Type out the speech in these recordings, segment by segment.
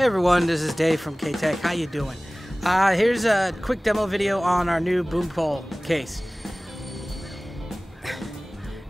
Hey everyone, this is Dave from K-Tek. How you doing? Uh, here's a quick demo video on our new boom pole case.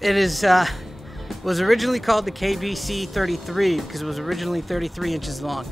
It is uh, was originally called the KBC 33 because it was originally 33 inches long.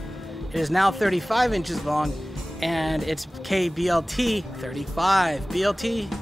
It is now 35 inches long, and it's KBLT 35. BLT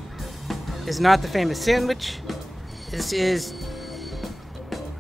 is not the famous sandwich. This is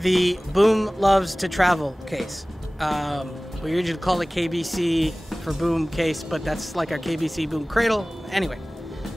the Boom Loves to Travel case. Um, we usually call it KBC for boom case, but that's like our KBC boom cradle. Anyway,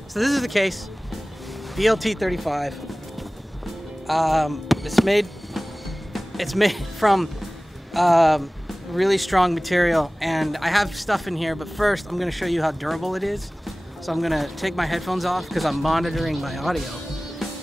so this is the case, BLT 35. Um, it's made, it's made from um, really strong material, and I have stuff in here. But first, I'm going to show you how durable it is. So I'm going to take my headphones off because I'm monitoring my audio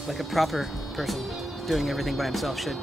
like a proper person doing everything by himself should.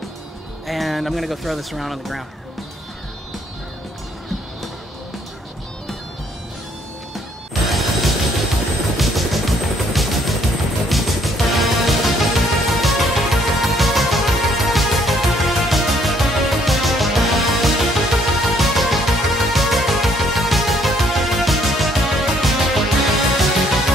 And I'm going to go throw this around on the ground.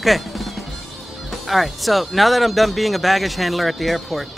Okay. All right. So now that I'm done being a baggage handler at the airport,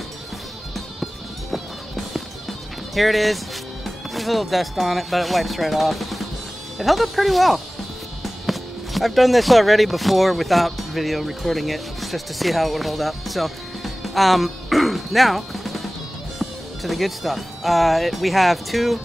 here it is. There's a little dust on it, but it wipes right off. It held up pretty well. I've done this already before without video recording it, just to see how it would hold up. So um, now to the good stuff. Uh, we have two,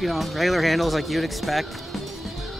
you know, regular handles like you'd expect.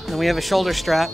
Then we have a shoulder strap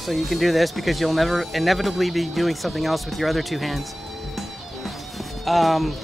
so you can do this because you'll never inevitably be doing something else with your other two hands. Um,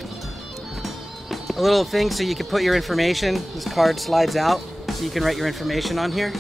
a little thing so you can put your information. This card slides out so you can write your information on here.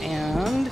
And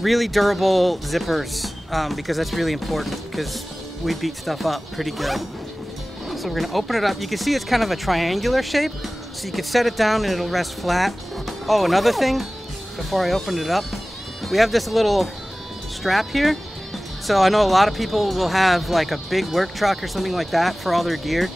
really durable zippers um, because that's really important because we beat stuff up pretty good. So we're gonna open it up. You can see it's kind of a triangular shape. So you can set it down and it'll rest flat Oh, another thing, before I open it up, we have this little strap here. So I know a lot of people will have like a big work truck or something like that for all their gear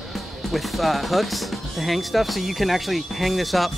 with uh, hooks to hang stuff. So you can actually hang this up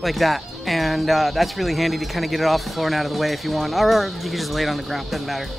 like that. And uh, that's really handy to kind of get it off the floor and out of the way if you want. Or, or you can just lay it on the ground, doesn't matter.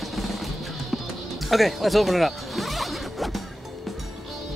Okay, let's open it up.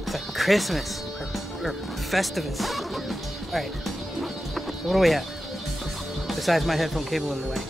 It's like Christmas or, or Festivus. All right, what do we have? Besides my headphone cable in the way.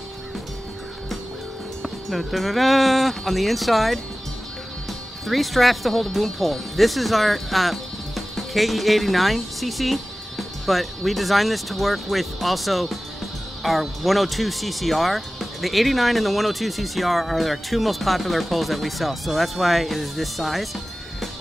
Da, da, da, On the inside, three straps to hold a boom pole. This is our uh, KE89cc, but we designed this to work with also our 102 CCR. The 89 and the 102 CCR are our two most popular poles that we sell, so that's why it is this size.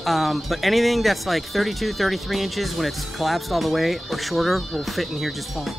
Um, but anything that's like 32, 33 inches when it's collapsed all the way or shorter will fit in here just fine.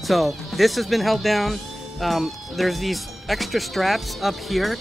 So this has been held down. Um, there's these extra straps up here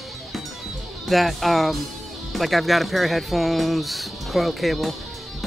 that, um, like I've got a pair of headphones, coil cable,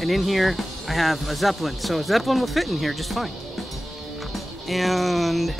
and in here I have a Zeppelin. So a Zeppelin will fit in here just fine. And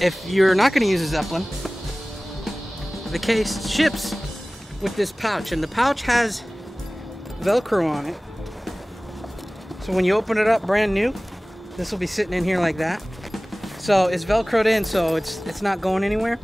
if you're not going to use a Zeppelin, the case ships with this pouch and the pouch has velcro on it. So when you open it up brand new this will be sitting in here like that. So it's velcroed in so it's it's not going anywhere.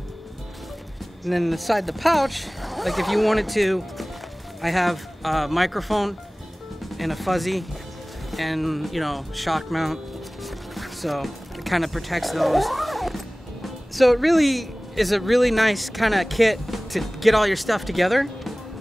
And then inside the pouch like if you wanted to I have a microphone and a fuzzy and you know shock mount. So it kind of protects those. So it really is a really nice kind of kit to get all your stuff together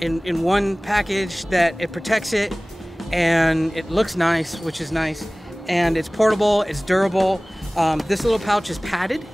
in, in one package that it protects it and it looks nice, which is nice. And it's portable, it's durable. Um, this little pouch is padded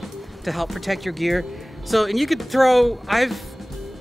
to help protect your gear. So, and you could throw, I've,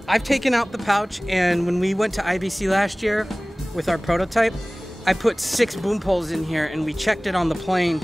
I've taken out the pouch and when we went to IBC last year with our prototype, I put six boom poles in here and we checked it on the plane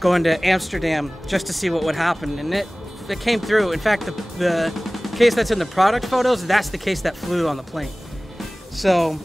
going to Amsterdam just to see what would happen. And it, it came through. In fact, the, the case that's in the product photos, that's the case that flew on the plane. So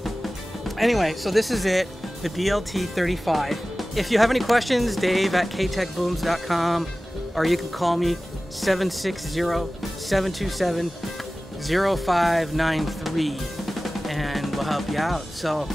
anyway, so this is it, the BLT 35. If you have any questions, dave at ktekbooms.com or you can call me 760-727-0593. and we'll help you out. So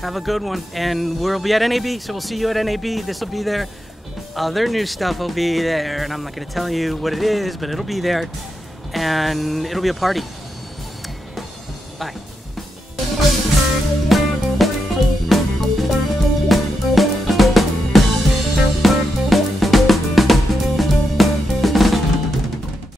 have a good one. And we'll be at NAB, so we'll see you at NAB. This will be there. Other new stuff will be there, and I'm not going to tell you what it is, but it'll be there. And it'll be a party. Bye.